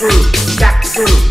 Zulu, Jack Zulu,